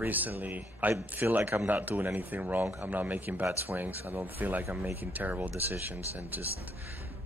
recently, I feel like I'm not doing anything wrong. I'm not making bad swings. I don't feel like I'm making terrible decisions and just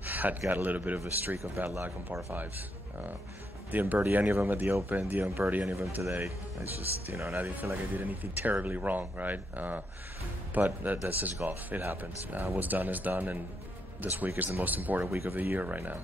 had got a little bit of a streak of bad luck on par fives. Uh, didn't birdie any of them at the Open. Didn't birdie any of them today. It's just you know, and I didn't feel like I did anything terribly wrong, right? Uh, but that, that's just golf. It happens. Uh, what's done is done, and this week is the most important week of the year right now.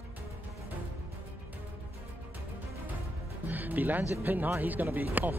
If he lands it pin high, he's going to be off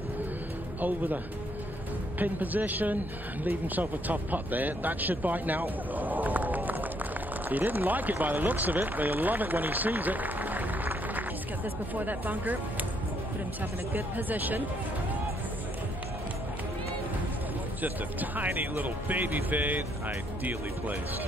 over the pin position and leave himself a tough putt there. That should bite now. He didn't like it by the looks of it, but he'll love it when he sees it. He's got this before that bunker. Put himself in a good position. Just a tiny little baby fade, ideally placed.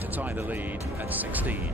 To tie the lead at 16.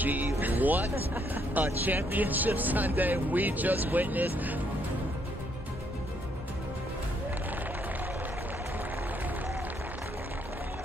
OMG, what a championship Sunday we just witnessed.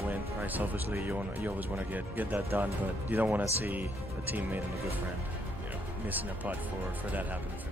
Win, right? Selfishly, you want you always want to get get that done, but you don't want to see a teammate and a good friend, you know, missing a putt for for that happening.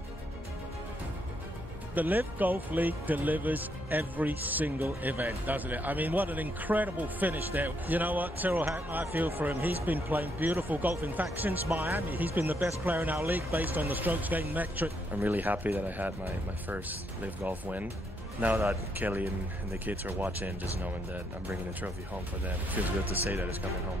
The Live Golf League delivers every single event, doesn't it? I mean, what an incredible finish there. You know what, Tyrrell Hatton, I feel for him. He's been playing beautiful golf. In fact, since Miami, he's been the best player in our league based on the strokes gained metric. I'm really happy that I had my, my first Live Golf win. Now that Kelly and, and the kids are watching, just knowing that I'm bringing the trophy home for them, it feels good to say that it's coming home.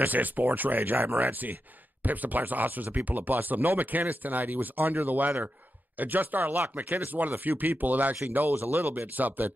This is Sports Rage. I'm Morency. Pips the players, the the people that bust them. No McInnes tonight. He was under the weather. And just our luck. McInnes is one of the few people that actually knows a little bit something.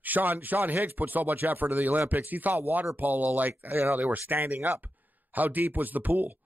Sean Sean Higgs put so much effort into the Olympics. He thought water polo, like you know, they were standing up. How deep was the pool?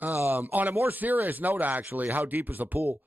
Um, on a more serious note, actually, how deep was the pool?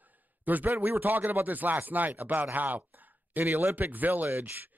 There's been we were talking about this last night about how in the Olympic Village,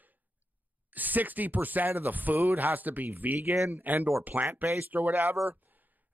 sixty percent of the food has to be vegan and or plant based or whatever.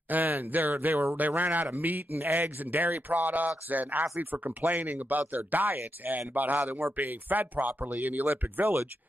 And they they were they ran out of meat and eggs and dairy products, and athletes were complaining about their diets and about how they weren't being fed properly in the Olympic Village.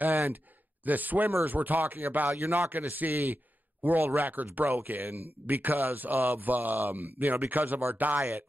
And the swimmers were talking about you're not going to see world records broken because of um, you know because of our diet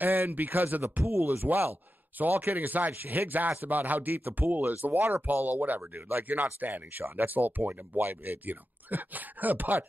and because of the pool as well. So all kidding aside, Higgs asked about how deep the pool is. The water polo, whatever, dude. Like you're not standing, Sean. That's the whole point of why it, you know. but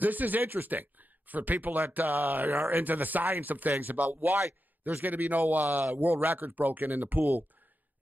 this is interesting for people that uh, are into the science of things about why there's going to be no uh, world records broken in the pool.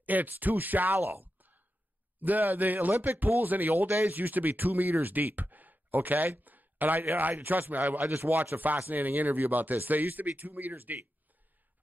It's too shallow. The the Olympic pools in the old days used to be two meters deep. Okay, and I, I trust me, I, I just watched a fascinating interview about this. They used to be two meters deep.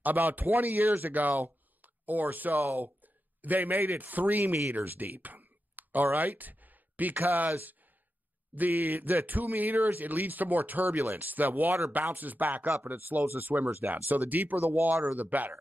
About 20 years ago or so, they made it three meters deep. All right, because the the two meters it leads to more turbulence. The water bounces back up and it slows the swimmers down. So the deeper the water, the better.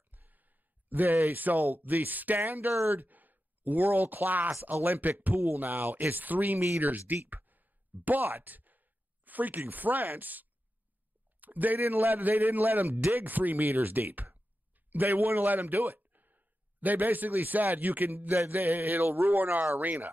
They so the standard world class Olympic pool now is three meters deep, but freaking France, they didn't let they didn't let them dig three meters deep. They wouldn't let them do it. They basically said you can they, they, it'll ruin our arena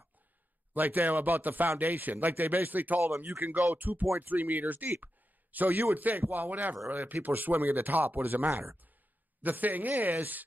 like they about the foundation. Like they basically told them you can go 2.3 meters deep. So you would think, well, whatever. People are swimming at the top. What does it matter? The thing is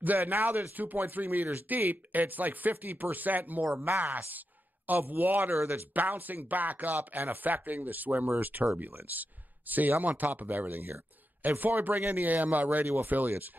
that now that it's 2.3 meters deep, it's like 50% more mass of water that's bouncing back up and affecting the swimmer's turbulence. See, I'm on top of everything here. And before we bring in the AM uh, radio affiliates,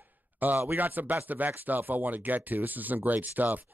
uh, we got some best of X stuff I want to get to. This is some great stuff.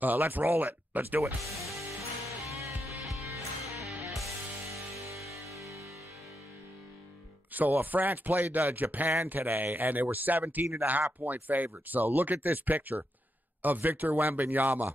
Uh, let's roll it. Let's do it. So uh, France played uh, Japan today, and they were 17 and a half point favorites. So look at this picture of Victor Wembanyama.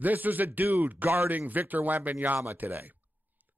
This is a dude guarding Victor Wembanyama today.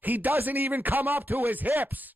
He doesn't even come up to his hips.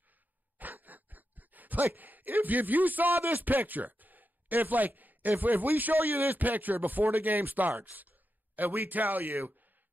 like if if you saw this picture, if like if if we show you this picture before the game starts, and we tell you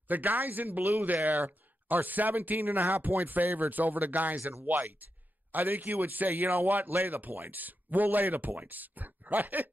the guys in blue there are 17 and a half point favorites over the guys in white, I think you would say, you know what, lay the points. We'll lay the points, right?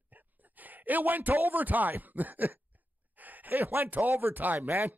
It went to overtime. it went to overtime, man.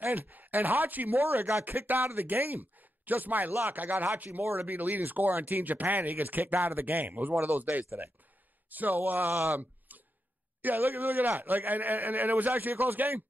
And and Hachimura got kicked out of the game. Just my luck. I got Hachimura to be the leading scorer on Team Japan, and he gets kicked out of the game. It was one of those days today. So um, yeah, look, look at that. Like, and, and, and it was actually a close game.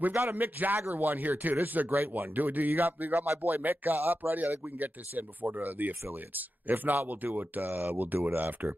We've got a Mick Jagger one here too. This is a great one. Do, do you got you got my boy Mick uh, up ready? I think we can get this in before the, the affiliates. If not, we'll do it. Uh, we'll do it after.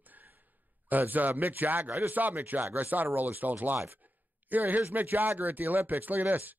Uh, it's uh, Mick Jagger. I just saw Mick Jagger. I saw the Rolling Stones live. Here, here's Mick Jagger at the Olympics. Look at this.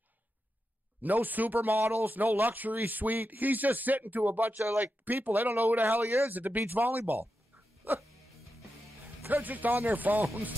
No supermodels, no luxury suite. He's just sitting to a bunch of like people. They don't know who the hell he is at the beach volleyball. They're just on their phones.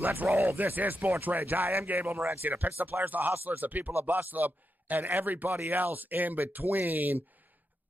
Let's roll. This is Sports Rage. I am Gabriel Morency. The pitch, the players, the hustlers, the people bust them, and everybody else in between.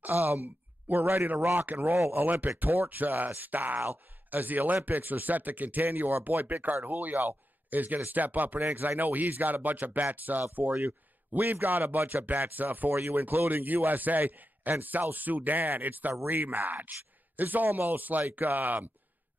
Um, we're ready to rock and roll Olympic torch uh, style as the Olympics are set to continue. Our boy Big Card Julio is going to step up and in because I know he's got a bunch of bets uh, for you. We've got a bunch of bets uh, for you, including USA and South Sudan. It's the rematch. It's almost like um,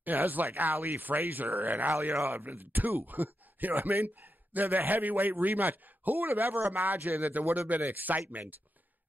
you know, it's like Ali Frazier and Ali, you know, two. you know what I mean? The, the heavyweight rematch. Who would have ever imagined that there would have been excitement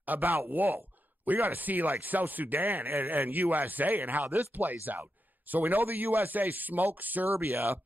about, whoa, we got to see like South Sudan and, and USA and how this plays out. So we know the USA smoked Serbia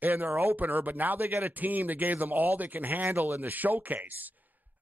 in their opener, but now they get a team that gave them all they can handle in the showcase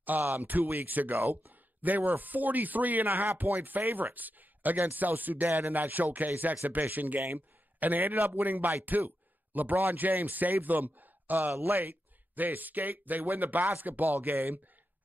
um, two weeks ago. They were 43 and a half point favorites against South Sudan in that showcase exhibition game and they ended up winning by two. LeBron James saved them uh, late. They escape. They win the basketball game,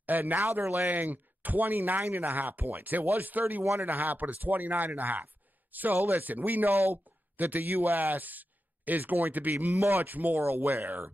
and now they're laying 29 and a half points. It was 31 and a half, but it's 29 and a half. So listen, we know that the U.S. is going to be much more aware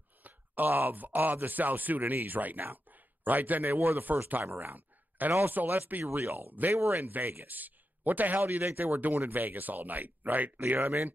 of, of the South Sudanese right now, right, than they were the first time around. And also, let's be real. They were in Vegas. What the hell do you think they were doing in Vegas all night, right? You know what I mean?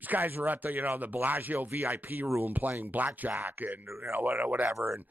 These guys are at the, you know, the Bellagio VIP room playing blackjack and, you know, whatever. And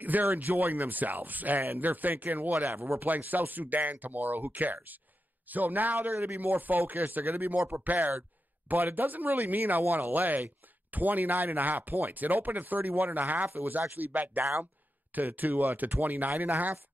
they're enjoying themselves and they're thinking, whatever, we're playing South Sudan tomorrow. Who cares? So now they're going to be more focused. They're going to be more prepared. But it doesn't really mean I want to lay 29 and a half points. It opened at 31 and a half. It was actually bet down to, to, uh, to 29 and a half.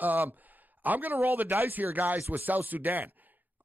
Um, I'm going to roll the dice here, guys, with South Sudan.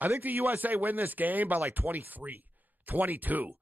I think the USA win this game by like 23, 22,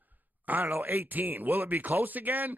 I don't know, 18. Will it be close again?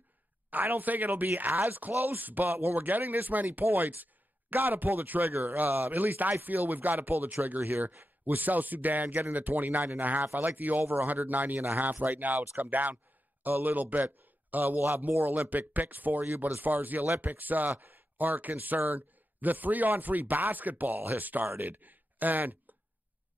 I don't think it'll be as close, but when we're getting this many points, got to pull the trigger. Uh, at least I feel we've got to pull the trigger here with South Sudan getting to 29 and a half. I like the over 190 and a half right now. It's come down a little bit. Uh, we'll have more Olympic picks for you, but as far as the Olympics uh, are concerned, the three on three basketball has started. And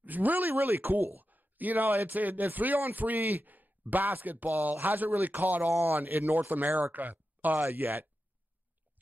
it's really, really cool. You know, it's a, a three on three basketball hasn't really caught on in North America uh, yet.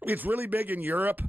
It's really big in Europe.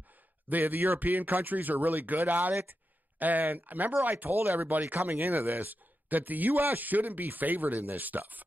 The the European countries are really good at it. And remember I told everybody coming into this that the U.S. shouldn't be favored in this stuff.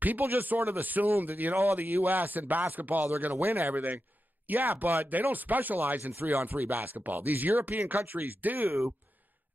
People just sort of assume that, you know, the U.S. and basketball, they're going to win everything. Yeah, but they don't specialize in three on three basketball. These European countries do.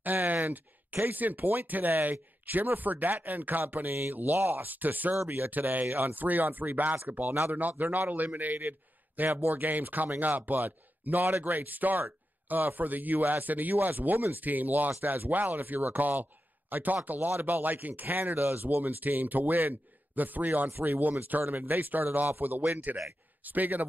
And Case in point today, Jimmer Fredette and company lost to Serbia today on three on three basketball. Now they're not they're not eliminated. They have more games coming up, but not a great start uh, for the U.S. And the U.S. women's team lost as well. And if you recall, I talked a lot about liking Canada's women's team to win the three on three women's tournament. They started off with a win today. Speaking of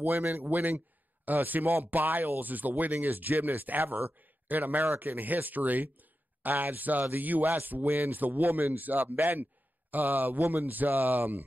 women winning, uh, Simone Biles is the winningest gymnast ever in American history as uh, the U.S. wins the women's uh, men uh, women's um,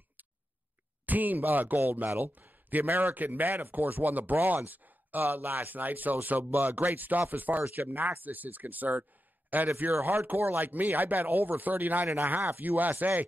team uh, gold medal. The American men, of course, won the bronze uh, last night. So some great stuff as far as gymnastics is concerned. And if you're hardcore like me, I bet over 39 and a half USA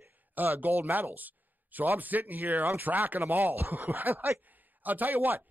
gold medals. So I'm sitting here, I'm tracking them all. like, I'll tell you what,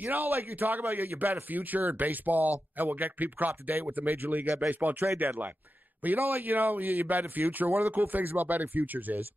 you know, like you talk about, you, bet a future in baseball, and we'll get people caught to date with the Major League Baseball trade deadline. But you know, like you know, you, you bet a future. One of the cool things about betting futures is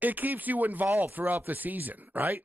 it keeps you involved throughout the season, right?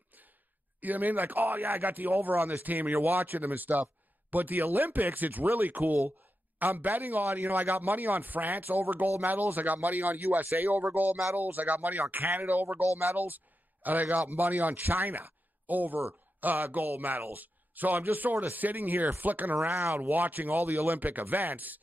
You know what I mean? Like, oh yeah, I got the over on this team, and you're watching them and stuff. But the Olympics, it's really cool. I'm betting on, you know, I got money on France over gold medals. I got money on USA over gold medals. I got money on Canada over gold medals. And I got money on China over uh, gold medals. So I'm just sort of sitting here flicking around watching all the Olympic events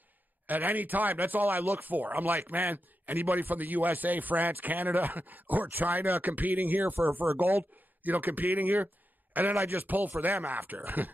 at any time. That's all I look for. I'm like, man, anybody from the USA, France, Canada, or China competing here for, for gold, you know, competing here? And then I just pull for them after.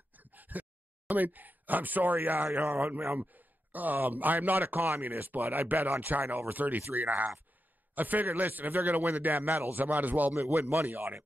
I mean, I'm sorry, uh, you know, I'm, um, I'm not a communist, but I bet on China over 33 and a half. I figured, listen, if they're going to win the damn medals, I might as well win money on it.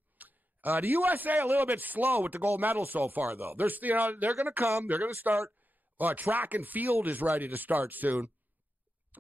Uh, the USA a little bit slow with the gold medal so far, though. There's, you know, they're going to come. They're going to start. Uh, track and field is ready to start soon,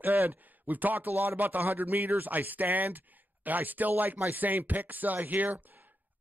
and we've talked a lot about the 100 meters. I stand. I still like my same picks uh, here.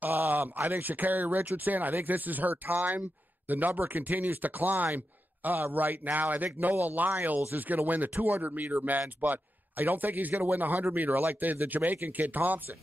Um, I think Sha'Carri Richardson. I think this is her time. The number continues to climb uh, right now. I think Noah Lyles is going to win the 200 meter men's, but I don't think he's going to win the 100 meter. I like the, the Jamaican kid Thompson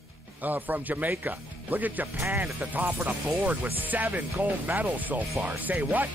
uh, from Jamaica. Look at Japan at the top of the board with seven gold medals so far. Say what?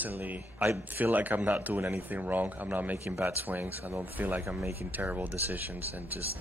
Recently, I feel like I'm not doing anything wrong. I'm not making bad swings. I don't feel like I'm making terrible decisions and just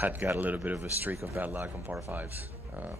had got a little bit of a streak of bad luck on par fives. Uh,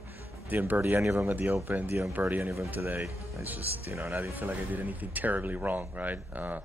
didn't birdie any of them at the Open, didn't birdie any of them today. It's just, you know, and I didn't feel like I did anything terribly wrong, right? Uh,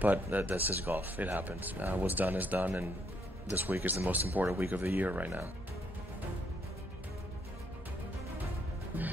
but that, that's just golf. It happens. Uh, what's done is done, and this week is the most important week of the year right now.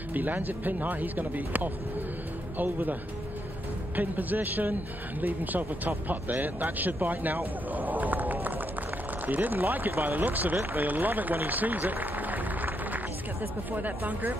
If he lands it pin high, he's going to be off over the pin position and leave himself a tough putt there. That should bite now. He didn't like it by the looks of it, but he'll love it when he sees it. Just got this before that bunker.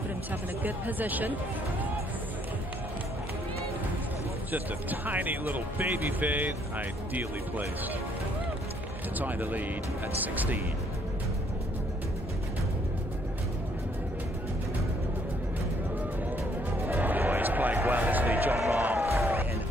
Put himself in a good position. Just a tiny little baby fade, ideally placed. To tie the lead at 16.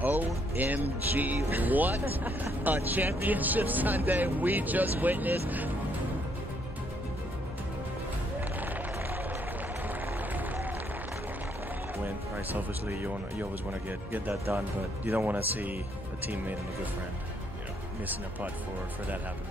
OMG, what a championship Sunday we just witnessed. Win, right? Selfishly, you want you always want to get get that done, but you don't want to see a teammate and a good friend, you know, missing a putt for for that happening for me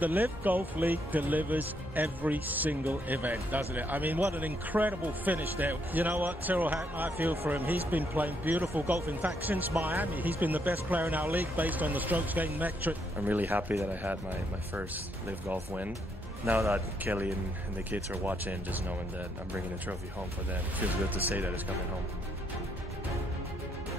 the Live Golf League delivers every single event, doesn't it? I mean, what an incredible finish there. You know what, Tyrrell Hatton, I feel for him. He's been playing beautiful golf. In fact, since Miami, he's been the best player in our league based on the strokes gained metric. I'm really happy that I had my, my first Live Golf win. Now that Kelly and, and the kids are watching, just knowing that I'm bringing a trophy home for them, feels good to say that it's coming home.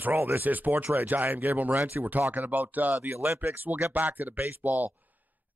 Let's roll. This is Sports Rage. I am Gabriel Morency. We're talking about uh, the Olympics. We'll get back to the baseball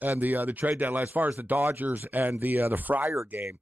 and the uh, the trade deadline as far as the Dodgers and the uh, the Friar game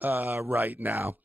uh, right now.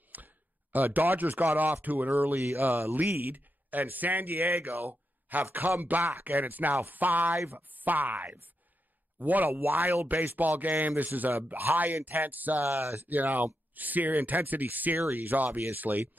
Uh, Dodgers got off to an early uh, lead, and San Diego have come back, and it's now five five. What a wild baseball game! This is a high intense, you know, ser- intensity series, obviously.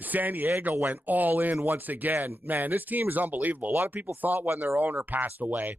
San Diego went all in once again. Man, this team is unbelievable. A lot of people thought when their owner passed away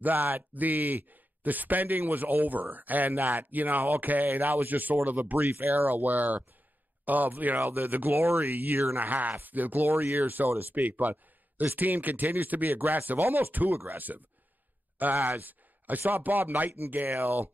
that the the spending was over and that, you know, okay, that was just sort of a brief era where of you know the the glory year and a half, the glory year, so to speak. But this team continues to be aggressive, almost too aggressive. As I saw Bob Nightingale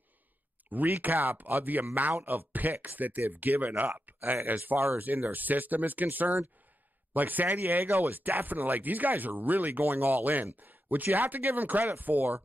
recap of the amount of picks that they've given up as far as in their system is concerned. Like San Diego is definitely like these guys are really going all in, which you have to give them credit for.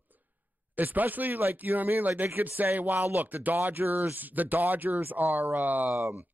Especially like you know what I mean. Like they could say, "Wow, look, the Dodgers, the Dodgers are." Um,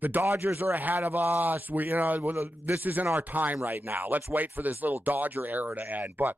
the Dodgers are ahead of us. We, you know, this isn't our time right now. Let's wait for this little Dodger era to end. But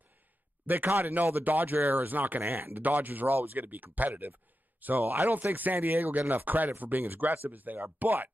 they kind of know the Dodger era is not going to end. The Dodgers are always going to be competitive. So I don't think San Diego get enough credit for being as aggressive as they are. But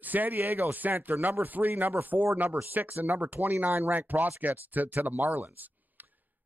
San Diego sent their number three, number four, number six, and number 29 ranked prospects to, to the Marlins.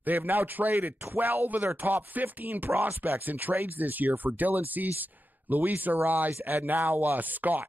They have now traded 12 of their top 15 prospects in trades this year for Dylan Cease, Luis Arraez, and now uh, Scott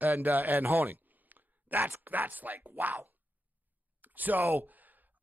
and uh, and Hoeing. That's that's like wow. So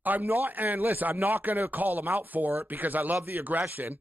I'm not, and listen, I'm not going to call them out for it because I love the aggression.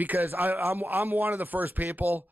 Because I, I'm I'm one of the first people.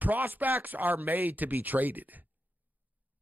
Prospects are made to be traded.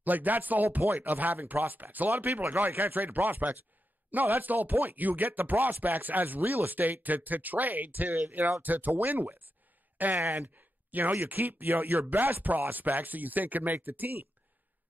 Like that's the whole point of having prospects. A lot of people are like, oh, you can't trade the prospects. No, that's the whole point. You get the prospects as real estate to to trade to you know to to win with, and you know, you keep you know your best prospects that you think can make the team.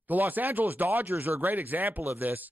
The Los Angeles Dodgers are a great example of this.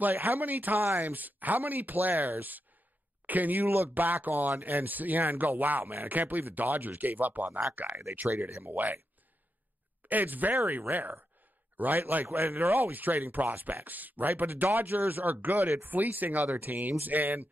Like, how many times, how many players can you look back on and yeah, and go, "Wow, man, I can't believe the Dodgers gave up on that guy. They traded him away." It's very rare, right? Like, they're always trading prospects, right? But the Dodgers are good at fleecing other teams and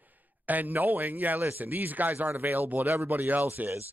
and knowing, yeah, listen, these guys aren't available, and everybody else is.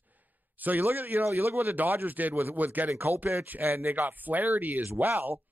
So you look at you know you look at what the Dodgers did with with getting Kopech, and they got Flaherty as well,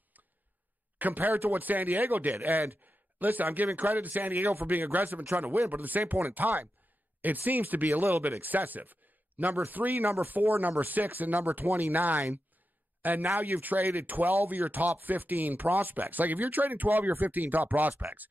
compared to what San Diego did. And listen, I'm giving credit to San Diego for being aggressive and trying to win, but at the same point in time, it seems to be a little bit excessive. Number three, number four, number six, and number twenty nine. And now you've traded 12 of your top 15 prospects. Like, if you're trading 12 of your 15 top prospects,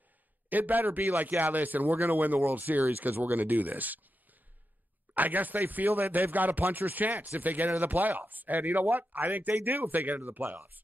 it better be like, yeah, listen, we're going to win the World Series because we're going to do this. I guess they feel that they've got a puncher's chance if they get into the playoffs. And you know what? I think they do if they get into the playoffs.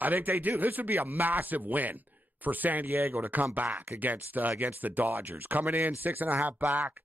I think they do. This would be a massive win for San Diego to come back against uh, against the Dodgers. Coming in six and a half back.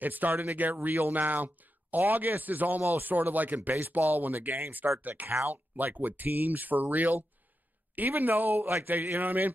It's starting to get real now. August is almost sort of like in baseball when the games start to count, like with teams for real. Even though, like they, you know what I mean.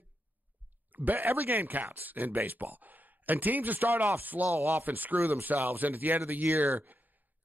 But every game counts in baseball. And teams that start off slow often screw themselves, and at the end of the year,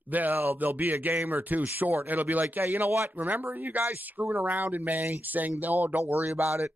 they'll they'll be a game or two short. It'll be like, hey, you know what? Remember you guys screwing around in May, saying no, don't worry about it.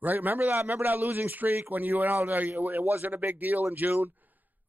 Right? Remember that? Remember that losing streak when you, you know it wasn't a big deal in June.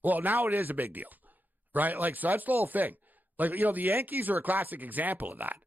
Well, now it is a big deal, right? Like so, that's the whole thing. Like you know, the Yankees are a classic example of that.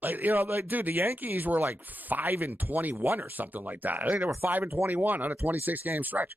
Like you know, like, dude, the Yankees were like five and twenty-one or something like that. I think they were five and twenty-one on a twenty-six game stretch.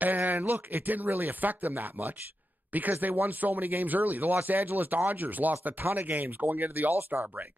And look, it didn't really affect them that much because they won so many games early. The Los Angeles Dodgers lost a ton of games going into the All Star break.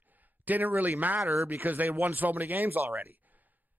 Didn't really matter because they won so many games already.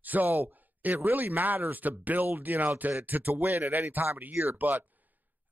So it really matters to build, you know, to, to, to win at any time of the year. But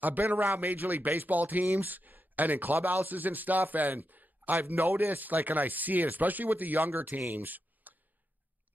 I've been around Major League Baseball teams and in clubhouses and stuff, and I've noticed, like, and I see it, especially with the younger teams,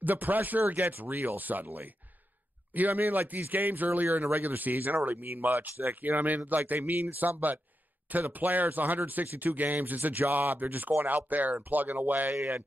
the pressure gets real suddenly. You know what I mean? Like these games earlier in the regular season don't really mean much. Like, you know what I mean? Like they mean something, but to the players, 162 games, it's a job. They're just going out there and plugging away and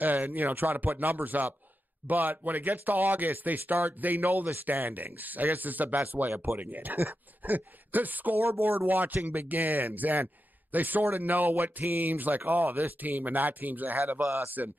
and you know trying to put numbers up. But when it gets to August, they start. They know the standings. I guess it's the best way of putting it. the scoreboard watching begins, and they sort of know what teams like. Oh, this team and that team's ahead of us, and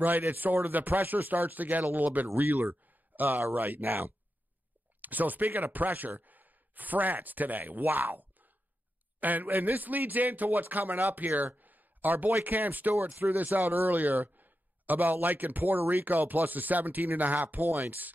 right. It's sort of the pressure starts to get a little bit realer uh, right now. So speaking of pressure, France today, wow. And and this leads into what's coming up here. Our boy Cam Stewart threw this out earlier about liking Puerto Rico plus the 17 and a half points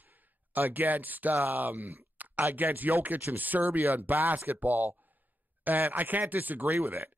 against um, against Jokic and Serbia in basketball. And I can't disagree with it.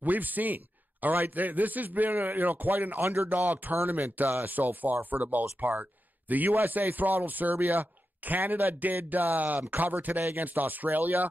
We've seen, all right, this has been a, you know quite an underdog tournament uh, so far for the most part. The USA throttled Serbia. Canada did um, cover today against Australia,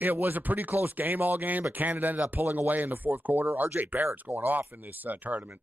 It was a pretty close game all game, but Canada ended up pulling away in the fourth quarter. RJ Barrett's going off in this uh, tournament.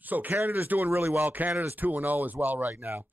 So Canada's doing really well. Canada's 2 and 0 as well right now.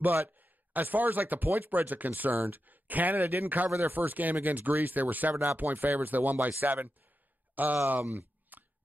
But as far as like the point spreads are concerned, Canada didn't cover their first game against Greece. They were seven and a half point favorites. They won by seven. Um,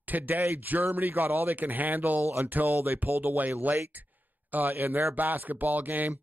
today, Germany got all they can handle until they pulled away late uh, in their basketball game.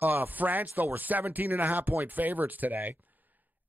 Uh, France, though, were 17 and a half point favorites today,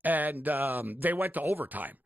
and um, they went to overtime.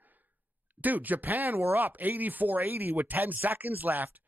Dude, Japan were up 84 80 with 10 seconds left,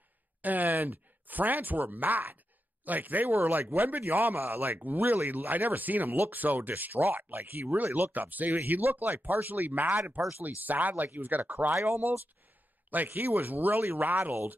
and France were mad. Like they were like Wembanyama, like really. I never seen him look so distraught. Like he really looked up. He looked like partially mad and partially sad, like he was gonna cry almost. Like he was really rattled.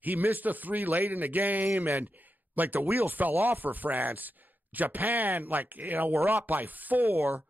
He missed a three late in the game, and like the wheels fell off for France. Japan, like you know, we're up by four,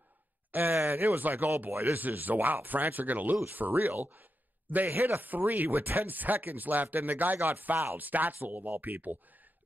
and it was like, oh boy, this is wow. France are gonna lose for real. They hit a three with ten seconds left, and the guy got fouled. Strazel of all people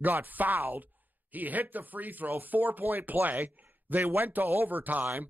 got fouled. He hit the free throw, four point play. They went to overtime,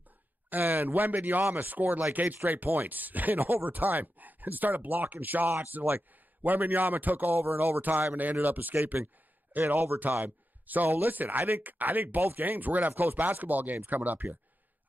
and Wembanyama scored like eight straight points in overtime and started blocking shots. And like Wembanyama took over in overtime, and they ended up escaping in overtime. So listen, I think I think both games we're gonna have close basketball games coming up here.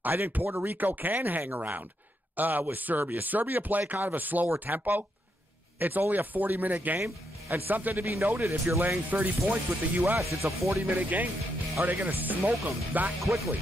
I think Puerto Rico can hang around uh, with Serbia. Serbia play kind of a slower tempo. It's only a 40 minute game. And something to be noted if you're laying 30 points with the U.S., it's a 40 minute game. Are they going to smoke them that quickly?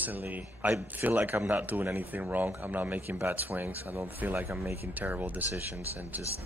Recently, I feel like I'm not doing anything wrong. I'm not making bad swings. I don't feel like I'm making terrible decisions and just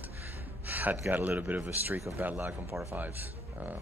had got a little bit of a streak of bad luck on par fives. Uh,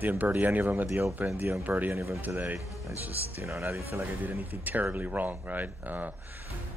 didn't birdie any of them at the Open, didn't birdie any of them today. It's just, you know, and I didn't feel like I did anything terribly wrong, right? Uh,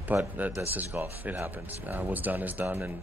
but that, that's just golf. It happens. Uh, what's done is done, and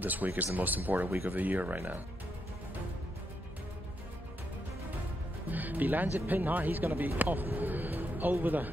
this week is the most important week of the year right now. If he lands it pin high, he's going to be off over the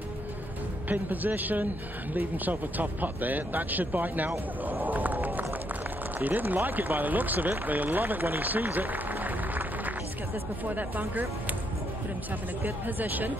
pin position and leave himself a tough putt there. That should bite now. He didn't like it by the looks of it, but he'll love it when he sees it. Just got this before that bunker. Put himself in a good position.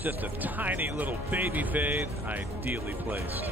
Just a tiny little baby fade, ideally placed.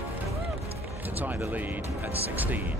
To tie the lead at 16.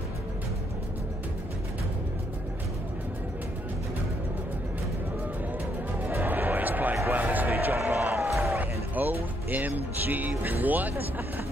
OMG, what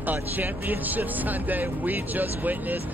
a championship Sunday we just witnessed.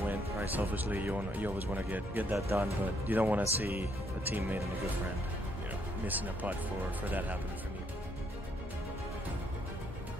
win, right? Selfishly, you want you always want to get get that done, but you don't want to see a teammate and a good friend, you know, missing a putt for for that happening for me.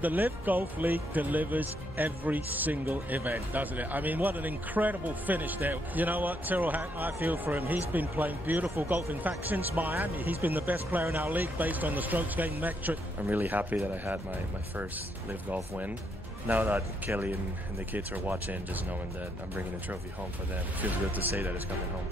The Live Golf League delivers every single event, doesn't it? I mean, what an incredible finish there. You know what, Tyrrell Hatton, I feel for him. He's been playing beautiful golf. In fact, since Miami, he's been the best player in our league based on the strokes gained metric. I'm really happy that I had my, my first live golf win. Now that Kelly and, and the kids are watching, just knowing that I'm bringing a trophy home for them, it feels good to say that it's coming home.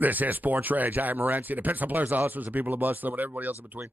This is Sports Rage. I am Morency, the Pittsburgh Players, the Hustlers, the people of Boston, and everybody else in between.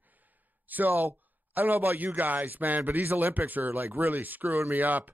So, I don't know about you guys, man, but these Olympics are like really screwing me up.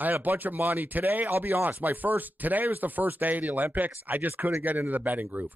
I had a bunch of money. Today, I'll be honest, my first, today was the first day of the Olympics. I just couldn't get into the betting groove.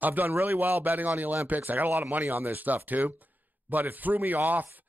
I've done really well betting on the Olympics. I got a lot of money on this stuff too, but it threw me off.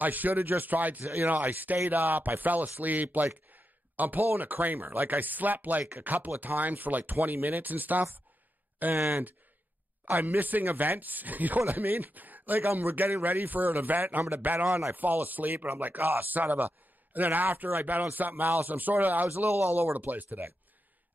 I should have just tried to, you know, I stayed up, I fell asleep. Like, I'm pulling a Kramer. Like, I slept like a couple of times for like 20 minutes and stuff and I'm missing events. You know what I mean? like I'm getting ready for an event I'm going to bet on. I fall asleep and I'm like, oh, son of a. And then after I bet on something else, I'm sort of, I was a little all over the place today.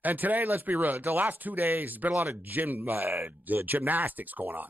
And today, let's be real, the last two days, there's been a lot of gym, uh, gymnastics going on,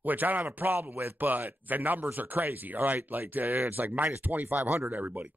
which I don't have a problem with, but the numbers are crazy. All right. Like, uh, it's like minus 2,500, everybody.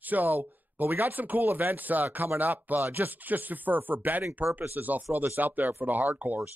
So, but we got some cool events uh, coming up. Uh, just just for for betting purposes, I'll throw this out there for the hardcores.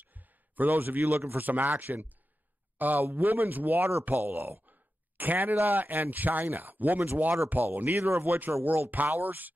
For those of you looking for some action, uh, women's water polo, Canada and China, women's water polo, neither of which are world powers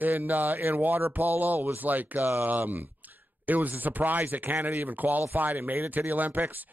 in uh, in water polo. It was like um, it was a surprise that Canada even qualified and made it to the Olympics.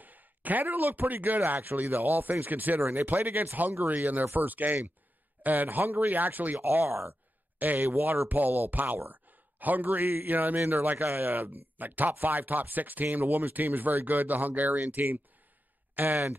Canada looked pretty good actually, though, all things considering. They played against Hungary in their first game, and Hungary actually are a water polo power. Hungary, you know what I mean? They're like a, a like top five, top six team. The women's team is very good, the Hungarian team. And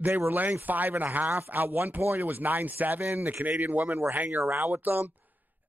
they were laying five and a half. At one point, it was nine seven. The Canadian women were hanging around with them,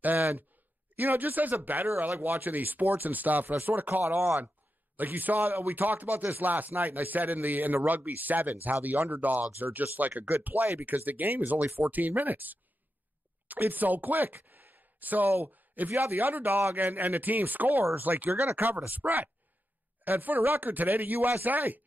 and you know, just as a better, I like watching these sports and stuff. And I sort of caught on, like you saw. We talked about this last night, and I said in the in the rugby sevens how the underdogs are just like a good play because the game is only fourteen minutes. It's so quick. So if you have the underdog and and the team scores, like you're going to cover the spread. And for the record today, the USA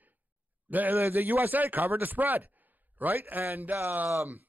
the, the, the USA covered the spread, right? And um,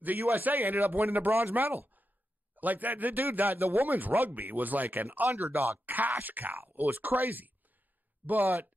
the USA ended up winning the bronze medal. Like that, the dude, that the women's rugby was like an underdog cash cow. It was crazy. But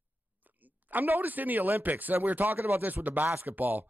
I'm noticing the Olympics, and we were talking about this with the basketball.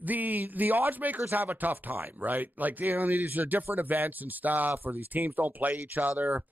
The the odds makers have a tough time, right? Like you know, these are different events and stuff, or these teams don't play each other.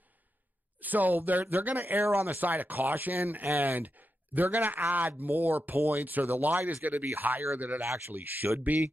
So they're they're going to err on the side of caution and they're going to add more points or the line is going to be higher than it actually should be,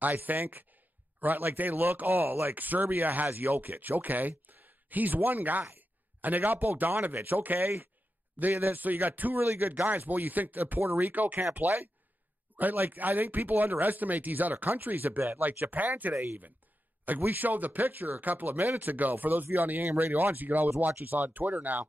I think. Right? Like they look, oh, like Serbia has Jokic. Okay. He's one guy. And they got Bogdanovic. Okay. They, they, so you got two really good guys. Well, you think that Puerto Rico can't play? Right? Like, I think people underestimate these other countries a bit, like Japan today, even. Like, we showed the picture a couple of minutes ago. For those of you on the AM radio audience, you can always watch us on Twitter now,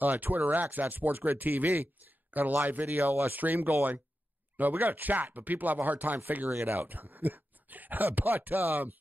uh, Twitter X at Sports Grid TV. Got a live video uh, stream going. We got a chat, but people have a hard time figuring it out. but um,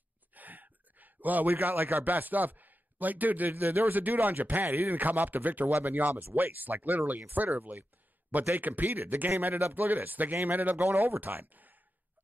well, we've got like our best stuff. Like, dude, the, the, there was a dude on Japan. He didn't come up to Victor Wembanyama's waist, like literally and figuratively, but they competed. The game ended up. Look at this. The game ended up going to overtime.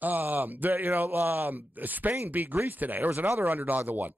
Um, the, you know, um, Spain beat Greece today. There was another underdog that won.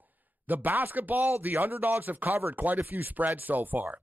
The basketball, the underdogs have covered quite a few spreads so far,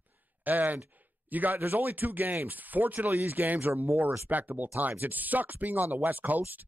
and you got there's only two games. Fortunately, these games are more respectable times. It sucks being on the West Coast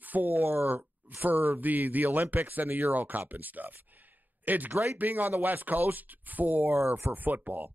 for for the the Olympics and the Euro Cup and stuff. It's great being on the West Coast for for football.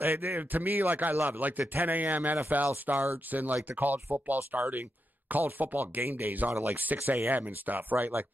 It, it, to me, like I love it. Like the 10 a.m. NFL starts and like the college football starting, college football game days on at like 6 a.m. and stuff, right? Like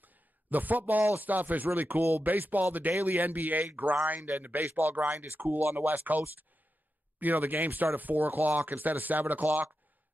the football stuff is really cool. Baseball, the daily NBA grind and the baseball grind is cool on the West Coast you know, the game start at four o'clock instead of seven o'clock.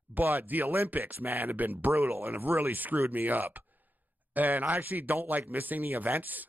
But the Olympics, man, have been brutal and have really screwed me up. And I actually don't like missing the events.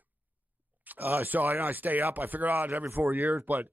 Uh, so I, I, stay up. I figure out every four years, but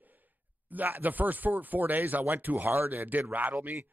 that, the first four, four days I went too hard and it did rattle me.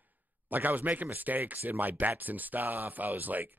Like I was making mistakes in my bets and stuff. I was like,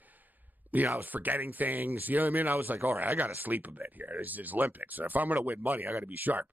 you know, I was forgetting things. You know what I mean? I was like, all right, I got to sleep a bit here. This is Olympics. So if I'm going to win money, I got to be sharp.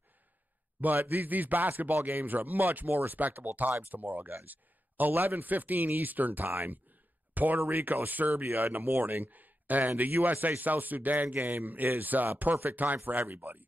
But these these basketball games are at much more respectable times tomorrow, guys. Eleven fifteen Eastern time, Puerto Rico, Serbia in the morning, and the USA South Sudan game is uh, perfect time for everybody.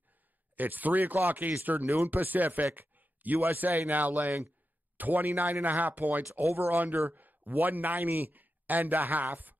It's three o'clock Eastern, noon Pacific. USA now laying 29 and a half points, over under 190 and a half.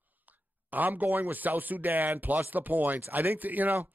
I'm going with South Sudan plus the points. I think that, you know,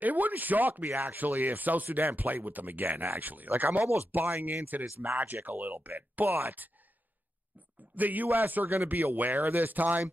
it wouldn't shock me actually if South Sudan played with them again. Actually, like I'm almost buying into this magic a little bit, but the U.S. are going to be aware this time.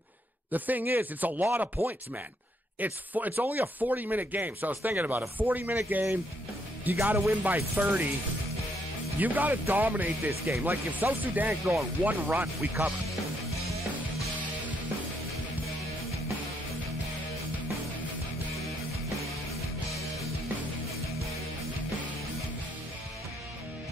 The thing is, it's a lot of points, man. It's it's only a 40 minute game, so I was thinking about a 40 minute game. You got to win by 30. You've got to dominate this game. Like if South Sudan go on one run, we cover.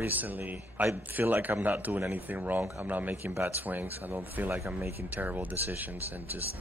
Recently, I feel like I'm not doing anything wrong. I'm not making bad swings. I don't feel like I'm making terrible decisions and just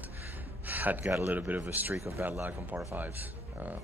had got a little bit of a streak of bad luck on par fives. Uh,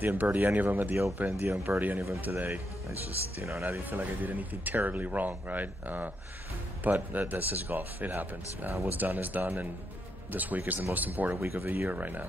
didn't birdie any of them at the Open, didn't birdie any of them today. It's just, you know, and I didn't feel like I did anything terribly wrong, right? Uh, but that, that's just golf. It happens. Uh, what's done is done, and this week is the most important week of the year right now.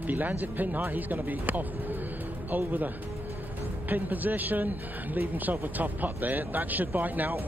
If he lands it pin high, he's going to be off over the pin position and leave himself a tough putt there. That should bite now.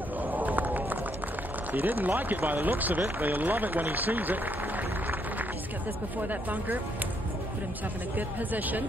He didn't like it by the looks of it, but he'll love it when he sees it. Just got this before that bunker. Put himself in a good position.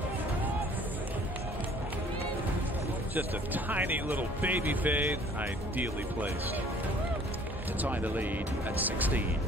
Just a tiny little baby fade, ideally placed. To tie the lead at 16.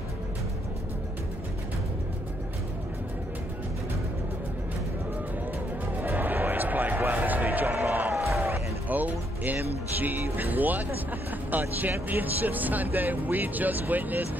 OMG, what a championship Sunday we just witnessed.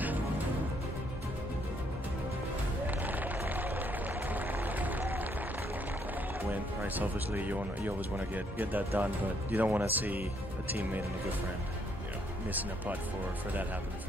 Win, right? Selfishly, you want you always want to get get that done, but you don't want to see a teammate and a good friend, you know, missing a putt for for that happening for me.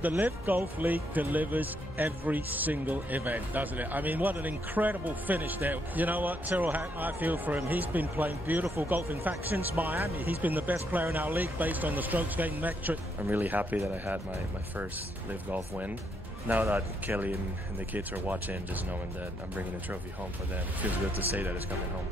The Live Golf League delivers every single event, doesn't it? I mean, what an incredible finish there. You know what, Tyrrell Hatton, I feel for him. He's been playing beautiful golf. In fact, since Miami, he's been the best player in our league based on the strokes gained metric. I'm really happy that I had my, my first live golf win. Now that Kelly and, and the kids are watching, just knowing that I'm bringing a trophy home for them, feels good to say that it's coming home.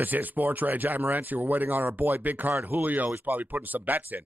This is Sports Rage. I'm Morency. We're waiting on our boy Big Card Julio. He's probably putting some bets in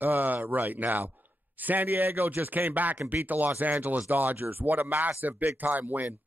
uh, right now. San Diego just came back and beat the Los Angeles Dodgers. What a massive big time win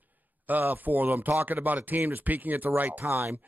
uh, for them. Talking about a team that's peaking at the right time.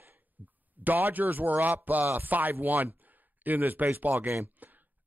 Dodgers were up uh, 5 1 in this baseball game.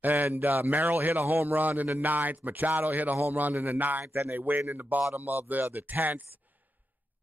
And uh, Merrill hit a home run in the ninth. Machado hit a home run in the ninth. And they win in the bottom of the, the 10th.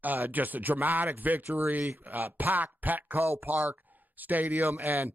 Uh, just a dramatic victory, uh, Petco Park Stadium. And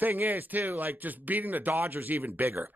thing is, too, like just beating the Dodgers even bigger.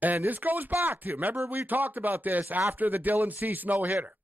And this goes back to, remember, we talked about this after the Dylan Cease no hitter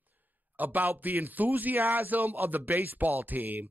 about the enthusiasm of the baseball team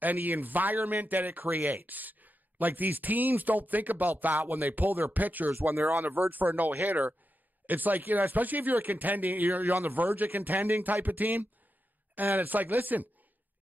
and the environment that it creates. Like these teams don't think about that when they pull their pitchers when they're on the verge for a no hitter. It's like, you know, especially if you're a contending, you're, you're on the verge of contending type of team. And it's like, listen,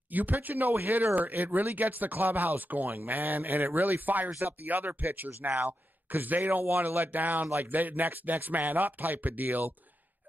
you pitch a no hitter, it really gets the clubhouse going, man, and it really fires up the other pitchers now because they don't want to let down like they next next man up type of deal.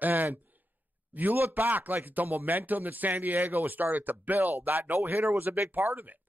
And you look back, like the momentum that San Diego has started to build, that no hitter was a big part of it,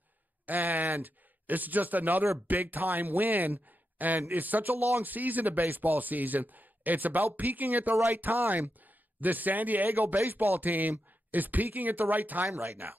and it's just another big time win. And it's such a long season, a baseball season. It's about peaking at the right time. The San Diego baseball team is peaking at the right time right now.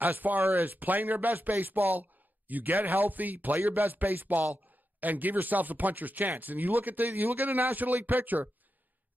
As far as playing their best baseball, you get healthy, play your best baseball, and give yourself a puncher's chance. And you look at the you look at the National League picture.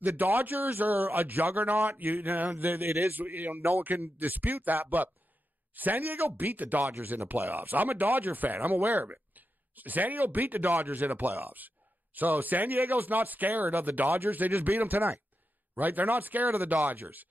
The Dodgers are a juggernaut. You know it is. You know, no one can dispute that. But San Diego beat the Dodgers in the playoffs. I'm a Dodger fan. I'm aware of it. San Diego beat the Dodgers in the playoffs. So San Diego's not scared of the Dodgers. They just beat them tonight, right? They're not scared of the Dodgers.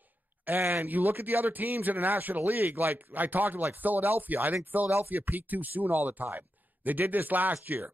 And you look at the other teams in the National League, like I talked about, like Philadelphia. I think Philadelphia peaked too soon all the time. They did this last year.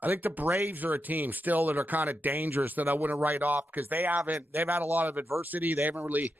I think the Braves are a team still that are kind of dangerous that I wouldn't write off because they haven't, they've had a lot of adversity. They haven't really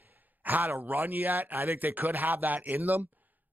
had a run yet. I think they could have that in them.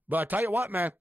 But I tell you what, man,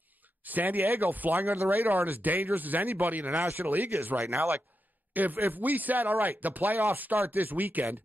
San Diego flying under the radar and as dangerous as anybody in the National League is right now. Like, if if we said, all right, the playoffs start this weekend,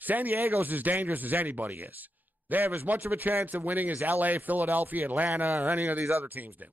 San Diego's as dangerous as anybody is. They have as much of a chance of winning as LA, Philadelphia, Atlanta, or any of these other teams do.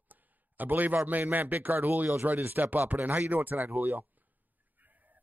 I believe our main man, Big Card Julio, is ready to step up. And how you doing tonight, Julio?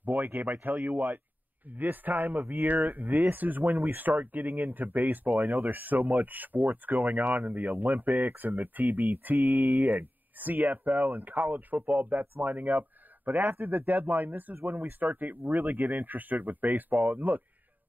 Boy, Gabe, I tell you what, this time of year, this is when we start getting into baseball. I know there's so much sports going on in the Olympics and the TBT and CFL and college football bets lining up. But after the deadline, this is when we start to really get interested with baseball. And look,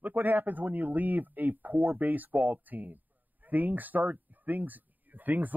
look what happens when you leave a poor baseball team. Things start things things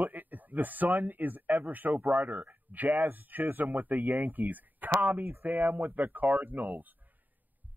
the sun is ever so brighter. Jazz Chisholm with the Yankees, Tommy Pham with the Cardinals.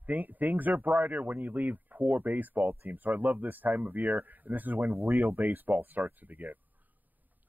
Th- things are brighter when you leave poor baseball teams. So I love this time of year, and this is when real baseball starts to begin.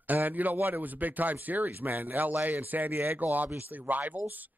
And you know what? It was a big time series, man. L.A. and San Diego, obviously rivals,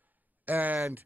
and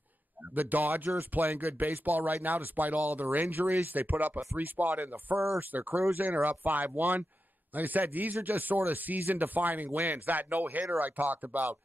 the Dodgers playing good baseball right now, despite all their injuries. They put up a three spot in the first. They're cruising. They're up five one. Like I said, these are just sort of season defining wins. That no hitter I talked about,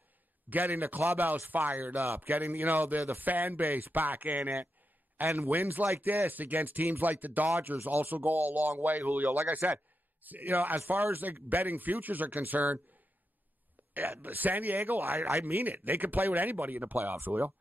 getting the clubhouse fired up, getting you know the the fan base back in it, and wins like this against teams like the Dodgers also go a long way. Julio, like I said, you know as far as the betting futures are concerned, eh, San Diego, I, I mean it. They could play with anybody in the playoffs, Julio.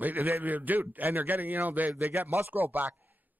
They, they, dude, and they're getting you know they they get Musgrove back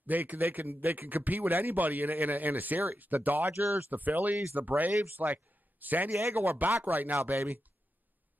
they they can they can compete with anybody in a, in a, in a series. The Dodgers, the Phillies, the Braves, like San Diego are back right now, baby.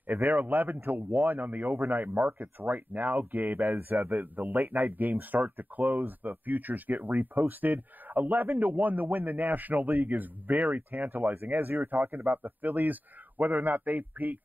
They're eleven to one on the overnight markets right now, Gabe. As uh, the the late night games start to close, the futures get reposted. Eleven to one to win the National League is very tantalizing. As you were talking about the Phillies, whether or not they peaked,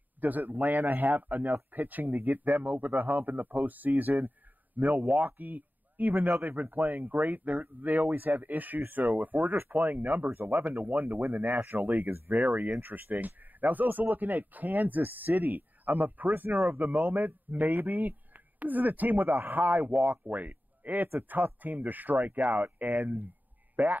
does Atlanta have enough pitching to get them over the hump in the postseason? Milwaukee even though they've been playing great, they they always have issues. So if we're just playing numbers, eleven to one to win the National League is very interesting. And I was also looking at Kansas City. I'm a prisoner of the moment, maybe. This is a team with a high walk rate. It's a tough team to strike out, and bat,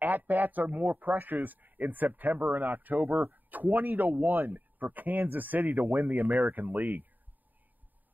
at bats are more precious in September and October. Twenty to one for Kansas City to win the American League.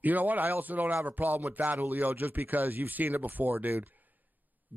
You know what? I also don't have a problem with that, Julio, just because you've seen it before, dude.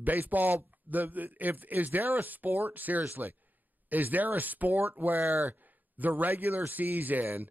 Baseball, the, the if is there a sport seriously? Is there a sport where the regular season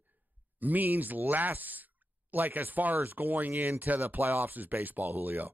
means less like as far as going into the playoffs is baseball, Julio?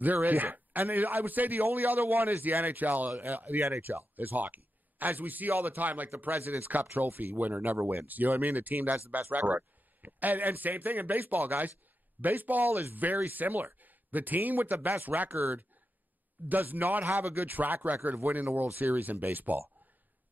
There isn't. Yeah. And I would say the only other one is the NHL. Uh, the NHL is hockey, as we see all the time. Like the President's Cup trophy winner never wins. You know what I mean? The team that's the best record. And, and same thing in baseball, guys. Baseball is very similar. The team with the best record does not have a good track record of winning the World Series in baseball.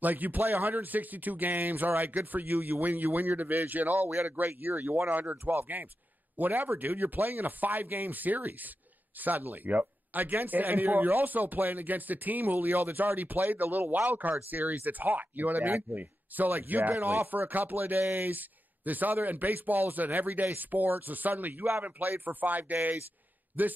Like you play 162 games, all right, good for you. You win, you win your division. Oh, we had a great year. You won 112 games. Whatever, dude. You're playing in a five game series suddenly. Yep. Against and, and, and you're also playing against a team, Julio, that's already played the little wild card series that's hot. You know exactly. what I mean? So like exactly. you've been off for a couple of days. This other, and baseball is an everyday sport. So suddenly you haven't played for five days. This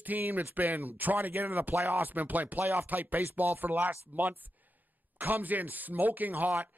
team that's been trying to get into the playoffs, been playing playoff type baseball for the last month, comes in smoking hot,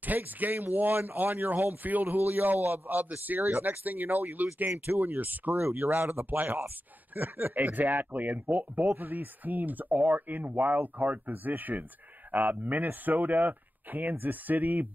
takes game one on your home field, Julio, of, of the series. Yep. Next thing you know, you lose game two and you're screwed. You're out of the playoffs. Exactly. And bo- both of these teams are in wild card positions. Uh, Minnesota, Kansas City,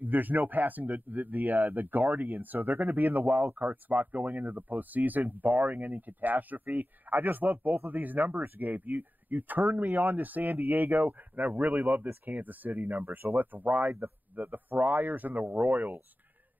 there's no passing the the the, uh, the Guardian, so they're going to be in the wild card spot going into the postseason, barring any catastrophe. I just love both of these numbers, Gabe. You you turned me on to San Diego, and I really love this Kansas City number. So let's ride the the, the Friars and the Royals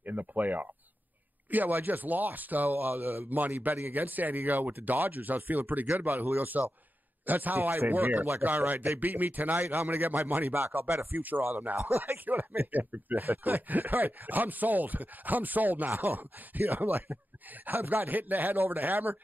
in the playoffs. Yeah, well, I just lost uh, uh, money betting against San Diego with the Dodgers. I was feeling pretty good about it, Julio. So that's how I work. Here. I'm like, all right, they beat me tonight. I'm going to get my money back. I'll bet a future on them now. like, you know what I mean? exactly. all right, I'm sold. I'm sold now. you know, like I've got hit in the head over the hammer.